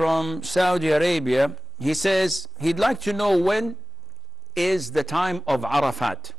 from Saudi Arabia, he says he'd like to know when is the time of Arafat.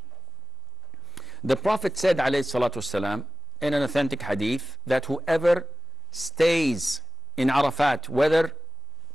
The Prophet said, wasalam, in an authentic hadith, that whoever stays in Arafat, whether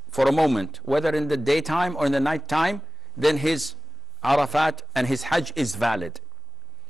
for a moment, whether in the daytime or in the night time, then his Arafat and his Hajj is valid.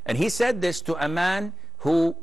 And he said this to a man who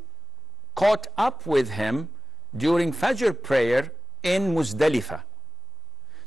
caught up with him during Fajr prayer in Muzdalifah.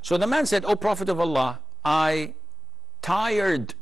So the man said, O Prophet of Allah, I tired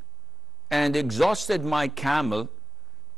and exhausted my camel,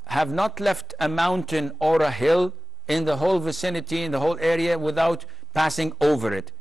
have not left a mountain or a hill in the whole vicinity, in the whole area, without passing over it.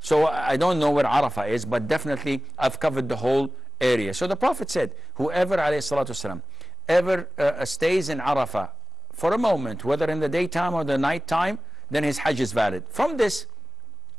So I don't know where Arafah is, but definitely I've covered the whole area. So the Prophet said, whoever, والسلام, ever uh, stays in Arafah for a moment, whether in the daytime or the night time, then his Hajj is valid. From this,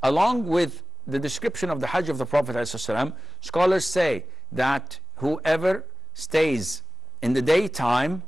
along with the description of the Hajj of the Prophet ﷺ, scholars say that whoever stays in the daytime,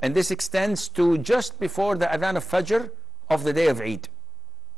and this extends to just before the Adhan of Fajr of the day of Eid,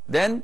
then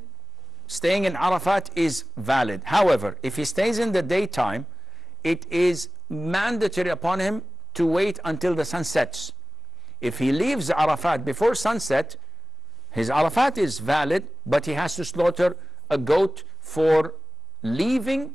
staying in Arafat is valid. However, if he stays in the daytime, it is mandatory upon him to wait until the sun sets. If he leaves Arafat before sunset, his Arafat is valid, but he has to slaughter a goat for leaving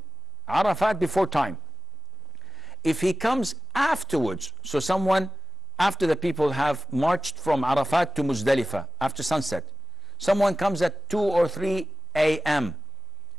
Arafat before time. If he comes afterwards, so someone after the people have marched from Arafat to Muzdalifah after sunset, someone comes at 2 or 3 a.m.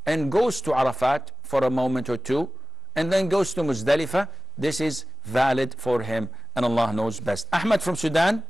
and goes to Arafat for a moment or two and then goes to Muzdalifah, this is valid for him and Allah knows best. Ahmed from Sudan.